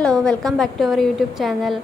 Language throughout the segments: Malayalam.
Hello welcome back to our YouTube channel.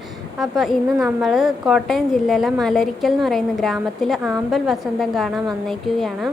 അപ്പോൾ ഇന്ന് നമ്മൾ കോട്ടയം ജില്ലയിലെ മലരിക്കൽ എന്ന് പറയുന്ന ഗ്രാമത്തിൽ ആമ്പൽ വസന്തം കാണാൻ വന്നേക്കുകയാണ്.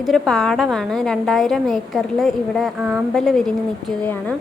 ഇതൊരു പാടമാണ്. രണ്ടായിരം ഏക്കറിൽ ഇവിടെ ആമ്പൽ വിരിഞ്ഞ് നിൽക്കുകയാണ്.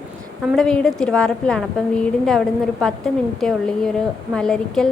നമ്മുടെ വീട് തിരുവാറപ്പിലാണ്. അപ്പം വീടിന്റെ അവിടെ നിന്ന് ഒരു പത്ത് മിനിറ്റേ ഉള്ളൂ ഈ ഒരു മലരിക്കൽ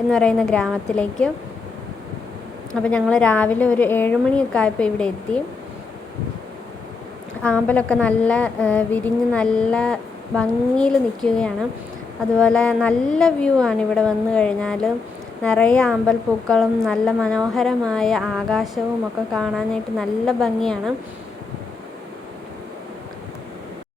എന്ന് പറയുന്ന ഗ്രാമത്തിലേക്ക്. അപ്പോൾ ഞങ്ങൾ രാവിലെ ഒരു ഏഴുമണിയൊക്കെ ആയപ്പോൾ ഇവിടെ എത്തി. ആമ്പലൊക്കെ നല്ല വിരിഞ്ഞ് നല്ല ഭംഗിയിൽ നിൽക്കുകയാണ്. അതുപോലെ നല്ല വ്യൂ ആണ് ഇവിടെ വന്നു കഴിഞ്ഞാൽ നിറയെ ആമ്പൽ പൂക്കളും നല്ല മനോഹരമായ ആകാശവും ഒക്കെ കാണാനായിട്ട് നല്ല ഭംഗിയാണ്.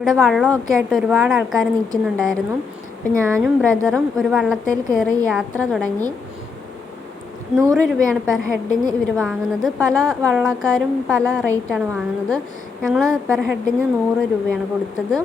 ഇവിടെ വള്ളമൊക്കെ ആയിട്ട് ഒരുപാട് ആൾക്കാർ നിൽക്കുന്നുണ്ടായിരുന്നു. അപ്പം ഞാനും ബ്രദറും ഒരു വള്ളത്തിൽ കയറി യാത്ര തുടങ്ങി. നൂറ് രൂപയാണ് പെർ ഹെഡിന് ഇവർ വാങ്ങുന്നത്. പല വള്ളക്കാരും പല റേറ്റാണ് വാങ്ങുന്നത്. ഞങ്ങൾ പെർ ഹെഡിന് നൂറ് രൂപയാണ് കൊടുത്തത്.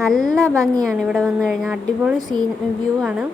നല്ല ഭംഗിയാണ് ഇവിടെ വന്നു കഴിഞ്ഞാൽ. അടിപൊളി സീൻ വ്യൂ ആണ്.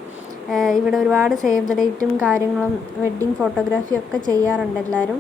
ഇവിടെ ഒരുപാട് സേവ് ദ ഡേറ്റും കാര്യങ്ങളും വെഡ്ഡിങ് ഫോട്ടോഗ്രാഫി ഒക്കെ ചെയ്യാറുണ്ട് എല്ലാവരും.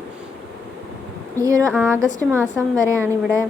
ഈ ഒരു ആഗസ്റ്റ് മാസം വരെയാണ് ഇവിടെ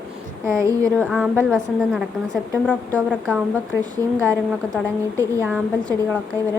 ഈ ഒരു ആമ്പൽ വസന്തം നടക്കുന്നത്. സെപ്റ്റംബർ ഒക്ടോബർ ഒക്കെ ആകുമ്പോൾ കൃഷിയും കാര്യങ്ങളൊക്കെ തുടങ്ങിയിട്ട് ഈ ആമ്പൽ ചെടികളൊക്കെ ഇവർ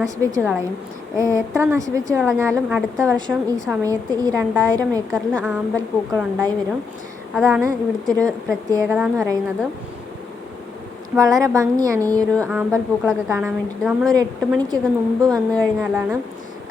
നശിപ്പിച്ച് കളയും. എത്ര നശിപ്പിച്ച് കളഞ്ഞാലും അടുത്ത വർഷം ഈ സമയത്ത് ഈ രണ്ടായിരം ഏക്കറിൽ ആമ്പൽ പൂക്കൾ ഉണ്ടായി വരും. അതാണ് ഇവിടുത്തെ ഒരു പ്രത്യേകത എന്ന് പറയുന്നത്. വളരെ ഭംഗിയാണ് ഈ ഒരു ആമ്പൽ പൂക്കളൊക്കെ കാണാൻ വേണ്ടിയിട്ട്. നമ്മളൊരു എട്ട് മണിക്കൊക്കെ മുമ്പ് വന്നു കഴിഞ്ഞാലാണ്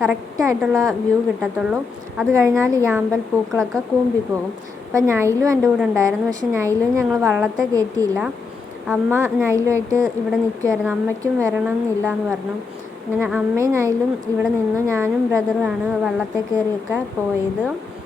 കറക്റ്റായിട്ടുള്ള വ്യൂ കിട്ടത്തുള്ളൂ. അത് കഴിഞ്ഞാൽ ഈ ആമ്പൽ പൂക്കളൊക്കെ കൂമ്പി പോകും. അപ്പം ഞൈലു എന്റെ കൂടെ ഉണ്ടായിരുന്നു. പക്ഷേ ഞൈലു ഞങ്ങൾ വള്ളത്തെ കയറ്റിയില്ല. അമ്മ ഞൈലുമായിട്ട് ഇവിടെ നിൽക്കുമായിരുന്നു അമ്മയ്ക്കും വരണം എന്നില്ല എന്ന് പറഞ്ഞു. അങ്ങനെ അമ്മയും ഞൈലും ഇവിടെ നിന്നു. ഞാനും ബ്രദറുമാണ് വള്ളത്തെ കയറിയൊക്കെ പോയത്.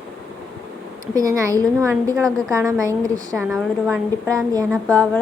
പിന്നെ നൈലുന് വണ്ടികളൊക്കെ കാണാൻ ഭയങ്കര ഇഷ്ടമാണ് അവളൊരു വണ്ടിപ്രാന്തിയാണ്. അപ്പോൾ അവൾ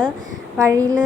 വഴിയിൽ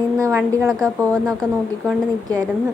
നിന്ന് വണ്ടികളൊക്കെ പോകുന്നതൊക്കെ നോക്കിക്കൊണ്ട് നിൽക്കുമായിരുന്നു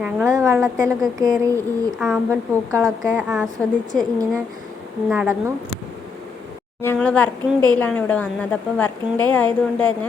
ഞങ്ങൾ വള്ളത്തിലൊക്കെ കയറി ഈ ആമ്പൽ പൂക്കളൊക്കെ ആസ്വദിച്ച് ഇങ്ങനെ നടന്നു. ഞങ്ങൾ വർക്കിംഗ് ഡേയിലാണ് ഇവിടെ വന്നത്. അപ്പോൾ വർക്കിംഗ് ഡേ ആയതുകൊണ്ട് തന്നെ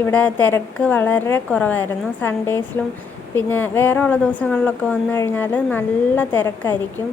ഇവിടെ തിരക്ക് വളരെ കുറവായിരുന്നു. സൺഡേസിലും പിന്നെ വേറെ ഉള്ള ദിവസങ്ങളിലൊക്കെ വന്നു കഴിഞ്ഞാൽ നല്ല തിരക്കായിരിക്കും.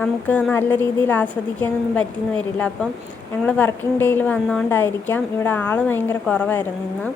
നമുക്ക് നല്ല രീതിയിൽ ആസ്വദിക്കാനൊന്നും പറ്റിയെന്ന് വരില്ല. അപ്പം ഞങ്ങൾ വർക്കിംഗ് ഡേയിൽ വന്നതുകൊണ്ടായിരിക്കാം ഇവിടെ ആൾ ഭയങ്കര കുറവായിരുന്നു ഇന്ന്.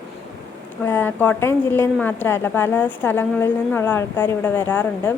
കോട്ടയം ജില്ലയിൽ നിന്ന് മാത്രമല്ല പല സ്ഥലങ്ങളിൽ നിന്നുള്ള ആൾക്കാർ ഇവിടെ വരാറുണ്ട്.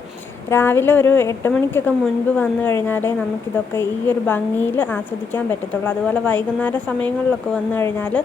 രാവിലെ ഒരു എട്ട് മണിക്കൊക്കെ മുൻപ് വന്നു കഴിഞ്ഞാലേ നമുക്കിതൊക്കെ ഈ ഒരു ഭംഗിയിൽ ആസ്വദിക്കാൻ പറ്റത്തുള്ളൂ. അതുപോലെ വൈകുന്നേര സമയങ്ങളിലൊക്കെ വന്നു കഴിഞ്ഞാൽ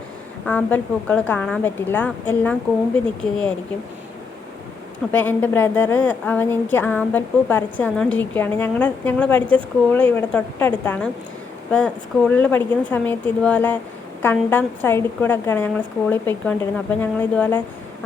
ആമ്പൽ പൂക്കൾ കാണാൻ പറ്റില്ല. എല്ലാം കൂമ്പി നിൽക്കുകയായിരിക്കും. അപ്പോൾ എന്റെ ബ്രദർ അവൻ എനിക്ക് ആമ്പൽപ്പൂ പറിച്ച് തന്നുകൊണ്ടിരിക്കുകയാണ് ഞങ്ങൾ ഞങ്ങൾ പഠിച്ച സ്കൂൾ ഇവിടെ തൊട്ടടുത്താണ്. അപ്പോൾ സ്കൂളിൽ പഠിക്കുന്ന സമയത്ത് ഇതുപോലെ കണ്ടം സൈഡിൽ കൂടെ ഒക്കെയാണ് ഞങ്ങൾ സ്കൂളിൽ പോയിക്കൊണ്ടിരുന്നത്. അപ്പോൾ ഞങ്ങൾ ഇതുപോലെ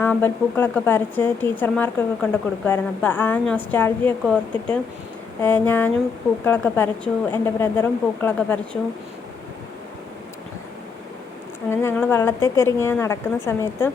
ആമ്പൽപ്പൂക്കളൊക്കെ പറിച്ച് ടീച്ചർമാർക്കൊക്കെ കൊണ്ട് കൊടുക്കുമായിരുന്നു അപ്പോൾ ആ നൊസ്റ്റാൾജിയൊക്കെ ഓർത്തിട്ട് ഞാനും പൂക്കളൊക്കെ പറിച്ചു എന്റെ ബ്രദറും പൂക്കളൊക്കെ പറിച്ചു. അങ്ങനെ ഞങ്ങൾ വള്ളത്തിൽ നടക്കുന്ന സമയത്ത്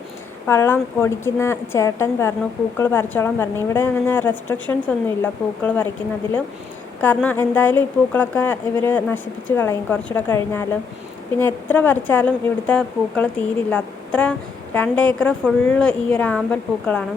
വള്ളം ഓടിക്കുന്ന ചേട്ടൻ പറഞ്ഞു പൂക്കൾ പറിച്ചോളാൻ പറഞ്ഞു. ഇവിടെ അങ്ങനെ റെസ്ട്രിക്ഷൻസ് ഒന്നുമില്ല പൂക്കൾ പറിക്കുന്നതിൽ കാരണം എന്തായാലും ഈ പൂക്കളൊക്കെ ഇവർ നശിപ്പിച്ച് കളയും കുറച്ചുകൂടെ കഴിഞ്ഞാൽ പിന്നെ എത്ര പറിച്ചാലും ഇവിടുത്തെ പൂക്കൾ തീരില്ല. അത്ര രണ്ട് ഏക്കർ ഫുള്ള് ഈ ഒരു ആമ്പൽ പൂക്കളാണ്.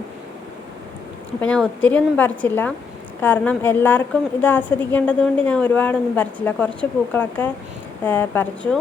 അപ്പോൾ ഞാൻ ഒത്തിരി ഒന്നും പറിച്ചില്ല. കാരണം എല്ലാവർക്കും ഇത് ആസ്വദിക്കേണ്ടതുകൊണ്ട് ഞാൻ ഒരുപാടൊന്നും പറിച്ചില്ല. കുറച്ച് പൂക്കളൊക്കെ പറിച്ചു.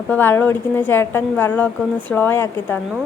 അപ്പോൾ വെള്ളം ഓടിക്കുന്ന ചേട്ടൻ വെള്ളമൊക്കെ ഒന്ന് സ്ലോ ആക്കി തന്നു.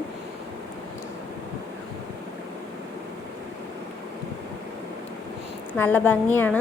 നല്ല ഭംഗിയാണ്.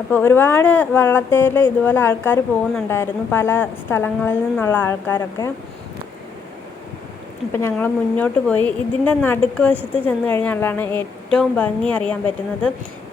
അപ്പോൾ ഒരുപാട് വള്ളത്തേൽ ഇതുപോലെ ആൾക്കാർ പോകുന്നുണ്ടായിരുന്നു പല സ്ഥലങ്ങളിൽ നിന്നുള്ള ആൾക്കാരൊക്കെ. അപ്പം ഞങ്ങൾ മുന്നോട്ട് പോയി. ഇതിന്റെ നടുക്ക് വശത്ത് ചെന്ന് കഴിഞ്ഞാലാണ് ഏറ്റവും ഭംഗി അറിയാൻ പറ്റുന്നത്.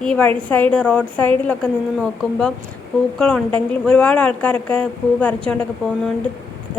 ഈ വഴി സൈഡ് റോഡ് സൈഡിലൊക്കെ നിന്ന് നോക്കുമ്പോൾ പൂക്കളുണ്ടെങ്കിലും ഒരുപാട് ആൾക്കാരൊക്കെ പൂ പറിച്ചുകൊണ്ടൊക്കെ പോകുന്നതുകൊണ്ട്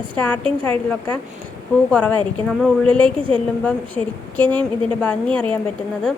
സ്റ്റാർട്ടിങ് സൈഡിലൊക്കെ പൂ കുറവായിരിക്കും. നമ്മൾ ഉള്ളിലേക്ക് ചെല്ലുമ്പം ശരിക്കും ഇതിന്റെ ഭംഗി അറിയാൻ പറ്റുന്നത്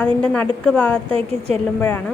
അതിന്റെ നടുക്ക് ഭാഗത്തേക്ക് ചെല്ലുമ്പോഴാണ്.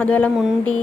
അതുപോലെ മുണ്ടി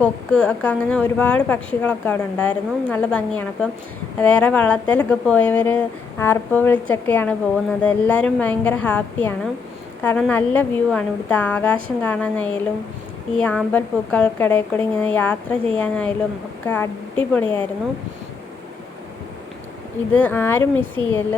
കൊക്ക് ഒക്കെ അങ്ങനെ ഒരുപാട് പക്ഷികളൊക്കെ അവിടെ ഉണ്ടായിരുന്നു. നല്ല ഭംഗിയാണ്. അപ്പം വേറെ വള്ളത്തിലൊക്കെ പോയവർ ആർപ്പോ വിളിച്ചൊക്കെയാണ് പോകുന്നത്. എല്ലാവരും ഭയങ്കര ഹാപ്പിയാണ് കാരണം നല്ല വ്യൂ ആണ്. ഇവിടുത്തെ ആകാശം കാണാനായാലും ഈ ആമ്പൽ പൂക്കൾക്കിടയിൽ കൂടി ഇങ്ങനെ യാത്ര ചെയ്യാനായാലും ഒക്കെ അടിപൊളിയായിരുന്നു. ഇത് ആരും മിസ് ചെയ്യല്ല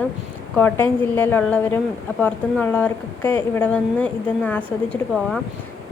കോട്ടയം ജില്ലയിലുള്ളവരും പുറത്തുനിന്നുള്ളവർക്കൊക്കെ ഇവിടെ വന്ന് ഇതൊന്ന് ആസ്വദിച്ചിട്ട് പോകാം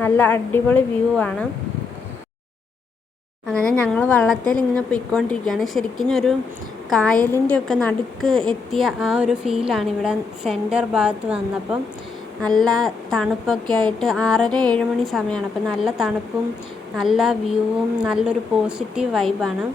നല്ല അടിപൊളി വ്യൂ ആണ്. അങ്ങനെ ഞങ്ങൾ വള്ളത്തിൽ ഇങ്ങനെ പോയിക്കൊണ്ടിരിക്കുകയാണ്. ശരിക്കും ഒരു കായലിന്റെ ഒക്കെ നടുക്ക് എത്തിയ ആ ഒരു ഫീലാണ് ഇവിടെ സെന്റർ ഭാഗത്ത് വന്നപ്പം. നല്ല തണുപ്പൊക്കെ ആയിട്ട് ആറര ഏഴ് മണി സമയമാണ് അപ്പം നല്ല തണുപ്പും നല്ല വ്യൂവും നല്ലൊരു പോസിറ്റീവ് വൈബാണ്.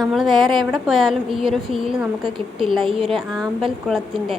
നമ്മൾ വേറെ എവിടെ പോയാലും ഈ ഒരു ഫീൽ നമുക്ക് കിട്ടില്ല. ഈ ഒരു ആമ്പൽ കുളത്തിന്റെ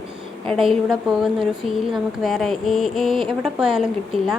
ഇടയിലൂടെ പോകുന്ന ഒരു ഫീൽ നമുക്ക് വേറെ എവിടെ പോയാലും കിട്ടില്ല.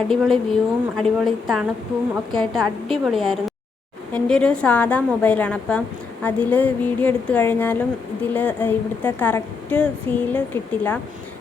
അടിപൊളി വ്യൂവും അടിപൊളി തണുപ്പും ഒക്കെ ആയിട്ട് അടിപൊളിയായിരുന്നു. എന്റെ ഒരു സാധാ മൊബൈലാണ്. അപ്പം അതിൽ വീഡിയോ എടുത്തു കഴിഞ്ഞാലും ഇതിൽ ഇവിടുത്തെ കറക്റ്റ് ഫീൽ കിട്ടില്ല.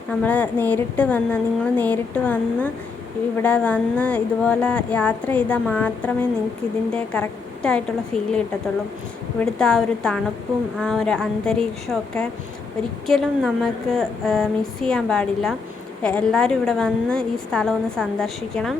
നമ്മൾ നേരിട്ട് വന്ന് നിങ്ങൾ നേരിട്ട് വന്ന് ഇവിടെ വന്ന് ഇതുപോലെ യാത്ര ചെയ്താൽ മാത്രമേ നിങ്ങൾക്ക് ഇതിന്റെ കറക്റ്റായിട്ടുള്ള ഫീൽ കിട്ടത്തുള്ളൂ. ഇവിടുത്തെ ആ ഒരു തണുപ്പും ആ ഒരു അന്തരീക്ഷമൊക്കെ ഒരിക്കലും നമുക്ക് മിസ് ചെയ്യാൻ പാടില്ല. എല്ലാവരും ഇവിടെ വന്ന് ഈ സ്ഥലം ഒന്ന് സന്ദർശിക്കണം.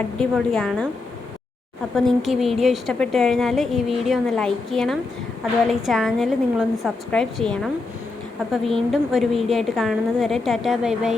അടിപൊളിയാണ്. അപ്പോൾ നിങ്ങൾക്ക് ഈ വീഡിയോ ഇഷ്ടപ്പെട്ട് കഴിഞ്ഞാൽ ഈ വീഡിയോ ഒന്ന് ലൈക്ക് ചെയ്യണം. അതുപോലെ ഈ ചാനൽ നിങ്ങളൊന്ന് സബ്സ്ക്രൈബ് ചെയ്യണം. അപ്പോൾ വീണ്ടും ഒരു വീഡിയോ ആയിട്ട് കാണുന്നത് വരെ ടാറ്റാ ബൈ ബൈ.